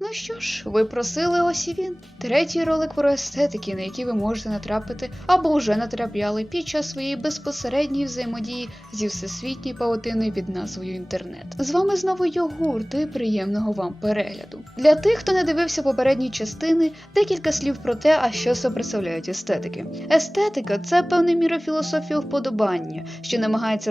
Ну що ж, ви просили ось і він. Третій ролик про естетики, на які ви можете натрапити або вже натрапляли під час своєї безпосередньої взаємодії зі всесвітньою павутиною під назвою інтернет. З вами знову йогурт і приємного вам перегляду. Для тих, хто не дивився попередні частини, декілька слів про те, а що себе представляють естетики. Естетика це певною мірою філософія вподобання, що намагається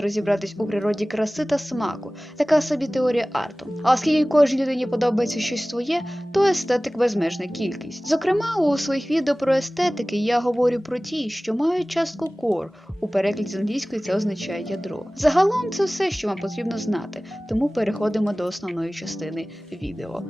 розібратись у природі краси та смаку, така собі теорія арту. А оскільки кожній людині подобається щось своє, то естетик безмежна кількість. Зокрема, у своїх відео про естетики я говорю про ті, що мають частку core. У перекладі з англійської це означає ядро. Загалом це все, що вам потрібно знати, тому переходимо до основної частини відео.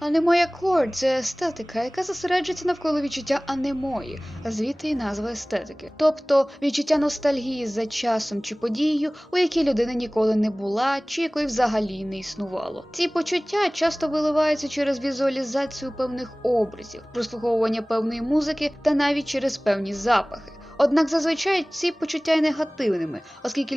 Анемоя кор це естетика, яка зосереджується навколо відчуття анемої, а звідти і назва естетики. Тобто відчуття ностальгії за часом чи подією, у якій людина ніколи не була, чи якої взагалі не існувало. Ці почуття часто виливаються через візуалізацію певних образів, прослуховування певної музики та навіть через певні запахи. Однак зазвичай ці почуття є негативними, оскільки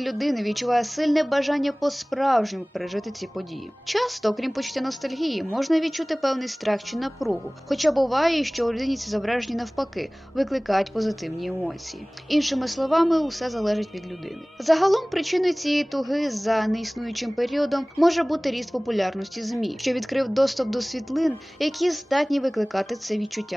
людина відчуває сильне бажання по-справжньому пережити ці події. Часто, окрім почуття ностальгії, можна відчути певний страх чи напругу, хоча буває, що у людині ці зображення навпаки викликають позитивні емоції. Іншими словами, усе залежить від людини. Загалом причиною цієї туги за неіснуючим періодом може бути ріст популярності ЗМІ, що відкрив доступ до світлин, які здатні викликати це відчуття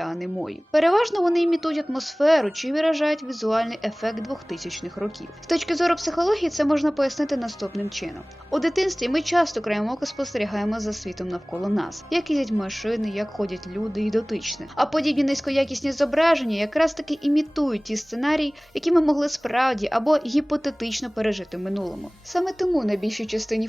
анемої. Переважно вони імітують атмосферу чи виражають візуальний ефект 2000-х років. З точки зору психології це можна пояснити наступним чином. У дитинстві ми часто краєм ока спостерігаємо за світом навколо нас, як їздять машини, як ходять люди і дотичне. А подібні низькоякісні зображення якраз таки імітують ті сценарії, які ми могли справді або гіпотетично пережити в минулому. Саме тому на більшій частині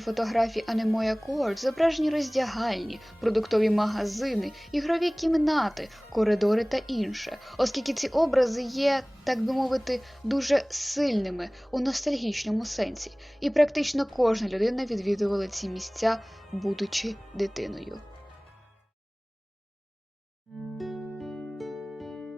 фотографій Анемоя Корд зображені роздягальні, продуктові магазини, ігрові кімнати, коридори та інше, оскільки ці образи є так би дуже сильними у ностальгічному сенсі, і практично кожна людина відвідувала ці місця, будучи дитиною.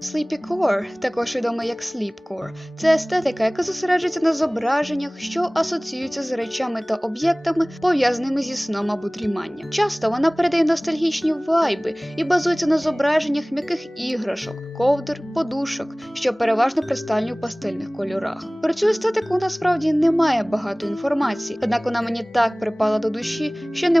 Sleepycore, також відома як Sleepcore, це естетика, яка зосереджується на зображеннях, що асоціюються з речами та об'єктами, пов'язаними зі сном або дріманням. Часто вона передає ностальгічні вайби і базується на зображеннях м'яких іграшок, ковдр, подушок, що переважно представлені у пастельних кольорах. Про цю естетику насправді немає багато інформації, однак вона мені так припала до душі, що не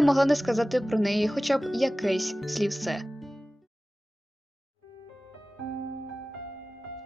могла не сказати про неї хоча б якесь слівце.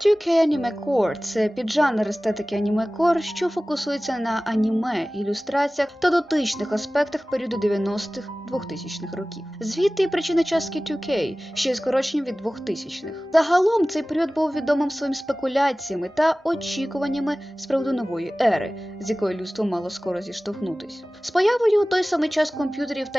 2K Anime Core – це піджанр естетики аніме Core, що фокусується на аніме, ілюстраціях та дотичних аспектах періоду 90-х 2000-х років. Звідти і причина частки 2K, що є скороченням від 2000-х. Загалом цей період був відомим своїми спекуляціями та очікуваннями з приводу нової ери, з якою людство мало скоро зіштовхнутись. З появою у той самий час комп'ютерів та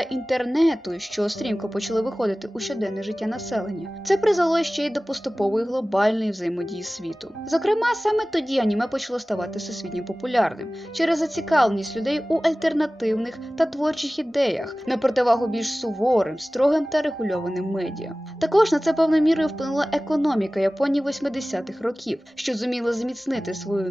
інтернету, що стрімко почали виходити у щоденне життя населення, це призвело ще й до поступової глобальної взаємодії світу. Зокрема, саме тоді аніме почало ставати всесвітньо популярним через зацікавленість людей у альтернативних та творчих ідеях на противагу більш суворим, строгим та регульованим медіа. Також на це певною мірою вплинула економіка Японії 80-х років, що зуміла зміцнити свою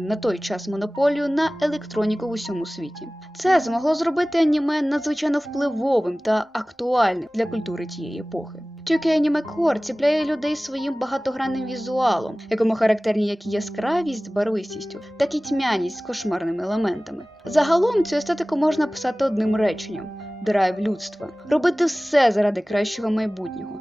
на той час монополію на електроніку в усьому світі. Це змогло зробити аніме надзвичайно впливовим та актуальним для культури тієї епохи. Тільки Anime Core ціпляє людей своїм багатогранним візуалом, якому характерні як яскравість з барвистістю, так і тьмяність з кошмарними елементами. Загалом цю естетику можна писати одним реченням. Драйв людства, робити все заради кращого майбутнього,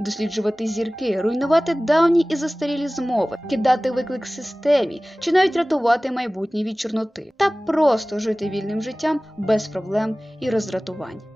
досліджувати зірки, руйнувати давні і застарілі змови, кидати виклик системі. Чи навіть рятувати майбутнє від чорноти, та просто жити вільним життям без проблем і роздратувань.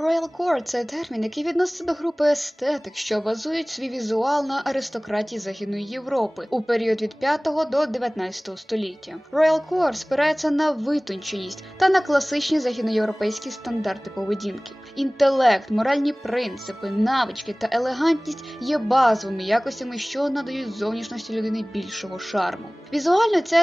Royal Court – це термін, який відноситься до групи естетик, що базують свій візуал на аристократії Західної Європи у період від 5 до 19 століття. Royal Court спирається на витонченість та на класичні західноєвропейські стандарти поведінки. Інтелект, моральні принципи, навички та елегантність є базовими якостями, що надають зовнішності людини більшого шарму. Візуально ця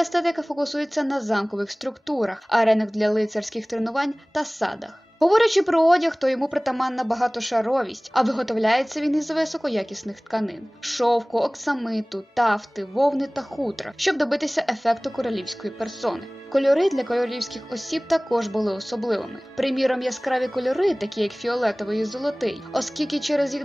естетика фокусується на замкових структурах, аренах для лицарських тренувань та садах. Говорячи про одяг, то йому притаманна багатошаровість, а виготовляється він із високоякісних тканин: шовку, оксамиту, тафти, вовни та хутра, щоб добитися ефекту королівської персони. Кольори для королівських осіб також були особливими. Приміром, яскраві кольори, такі як фіолетовий і золотий, оскільки через їх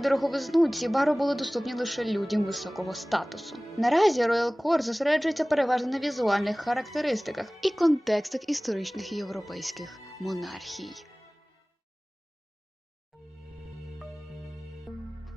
дороговизну ці барви були доступні лише людям високого статусу. Наразі Royal Court зосереджується переважно на візуальних характеристиках і контекстах історичних європейських монархій.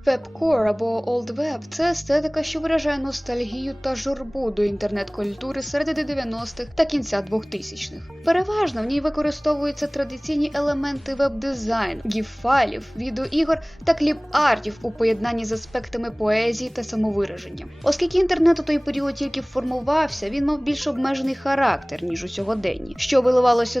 Вебкор або Web – це естетика, що виражає ностальгію та журбу до інтернет-культури середини 90-х та кінця 2000-х. Переважно в ній використовуються традиційні елементи веб-дизайну, гіф-файлів, відеоігор та кліп-артів у поєднанні з аспектами поезії та самовираження. Оскільки інтернет у той період тільки формувався, він мав більш обмежений характер ніж у сьогоденні, що виливалося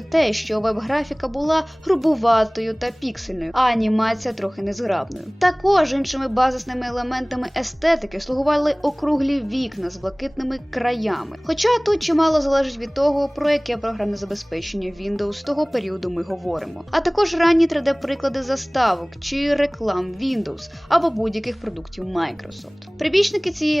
те, що веб-графіка була грубуватою та піксельною, а анімація трохи незграбною. Також іншими базисними елементами естетики слугували округлі вікна з блакитними краями. Хоча тут чимало залежить від того, про яке програмне забезпечення Windows того періоду ми говоримо, а також ранні 3D-приклади заставок чи реклам Windows або будь-яких продуктів Microsoft. Прибічники цієї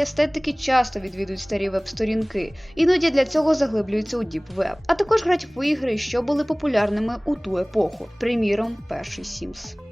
естетики часто відвідують старі веб-сторінки, іноді для цього заглиблюються у Deep Web, а також грають в ігри, що були популярними у ту епоху, приміром, перший Sims.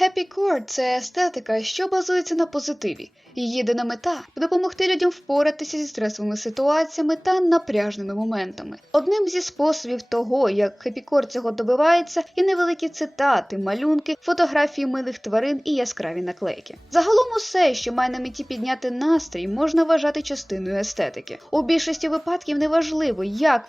Happy Core – це естетика, що базується на позитиві. Її єдина мета допомогти людям впоратися зі стресовими ситуаціями та напряжними моментами. Одним зі способів того, як Core цього добивається, є невеликі цитати, малюнки, фотографії милих тварин і яскраві наклейки. Загалом усе, що має на меті підняти настрій, можна вважати частиною естетики. У більшості випадків неважливо, як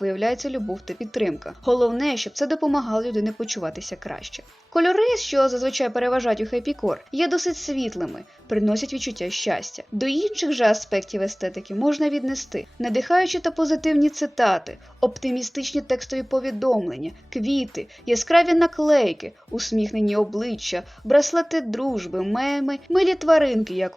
виявляється любов та підтримка. Головне, щоб це допомагало людині почуватися краще. Кольори, що зазвичай переважають у Happy Core, є досить світлими, приносять відчуття щастя. До інших же аспектів естетики можна віднести надихаючі та позитивні цитати, оптимістичні текстові повідомлення, квіти, яскраві наклейки, усміхнені обличчя, браслети дружби, меми, милі тваринки, як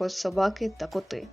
от собаки та коти.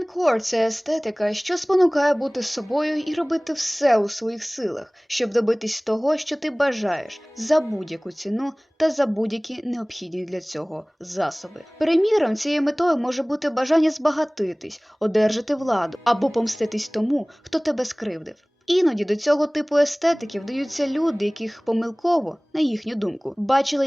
Відеанкор це естетика, що спонукає бути собою і робити все у своїх силах, щоб добитись того, що ти бажаєш, за будь-яку ціну та за будь-які необхідні для цього засоби. Приміром, цією метою може бути бажання збагатитись, одержати владу або помститись тому, хто тебе скривдив. Іноді до цього типу естетики вдаються люди, яких помилково, на їхню думку, бачили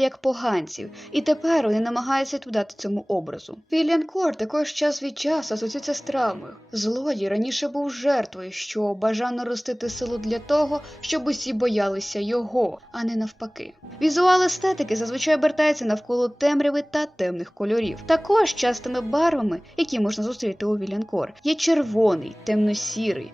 як поганців, і тепер вони намагаються віддати цьому образу. Вільян Кор також час від часу асоціюється з травмою. Злодій раніше був жертвою, що бажав наростити силу для того, щоб усі боялися його, а не навпаки. Візуал естетики зазвичай обертається навколо темряви та темних кольорів. Також частими барвами, які можна зустріти у Вілянкор, є червоний, темно-сірий,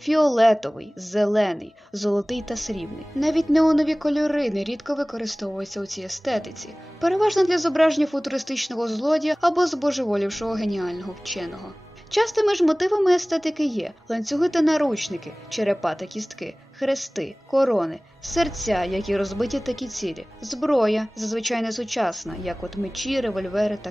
фіолетовий, зелений, золотий та срібний. Навіть неонові кольори нерідко використовуються у цій естетиці, переважно для зображення футуристичного злодія або збожеволівшого геніального вченого. Частими ж мотивами естетики є ланцюги та наручники, черепа та кістки, хрести, корони, серця, які розбиті такі цілі, зброя, зазвичай не сучасна, як от мечі, револьвери та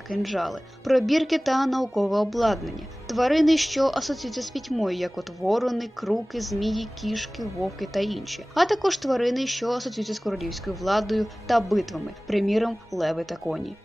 кинджали, пробірки та наукове обладнання, тварини, що асоціюються з пітьмою, як от ворони, круки, змії, кішки, вовки та інші, а також тварини, що асоціюються з королівською владою та битвами, приміром, леви та коні.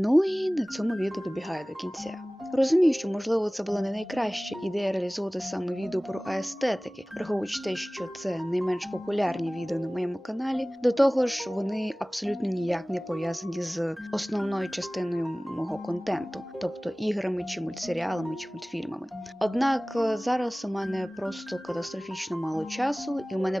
Ну і на цьому відео добігає до кінця. Розумію, що можливо це була не найкраща ідея реалізувати саме відео про естетики, враховуючи те, що це найменш популярні відео на моєму каналі. До того ж, вони абсолютно ніяк не пов'язані з основною частиною мого контенту, тобто іграми чи мультсеріалами чи мультфільмами. Однак е, зараз у мене просто катастрофічно мало часу, і у мене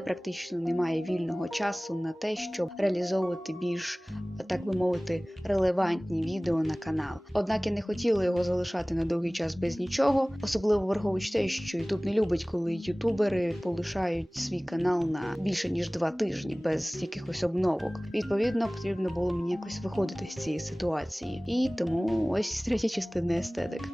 практично немає вільного часу на те, щоб реалізовувати більш, так би мовити, релевантні відео на канал. Однак я не хотіла його залишати на довгий час без нічого, особливо враховуючи те, що YouTube не любить, коли ютубери полишають свій канал на більше ніж два тижні без якихось обновок. Відповідно, потрібно було мені якось виходити з цієї ситуації. І тому ось третя частина естетик.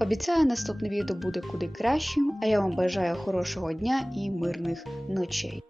Обіцяю, наступне відео буде куди кращим, а я вам бажаю хорошого дня і мирних ночей.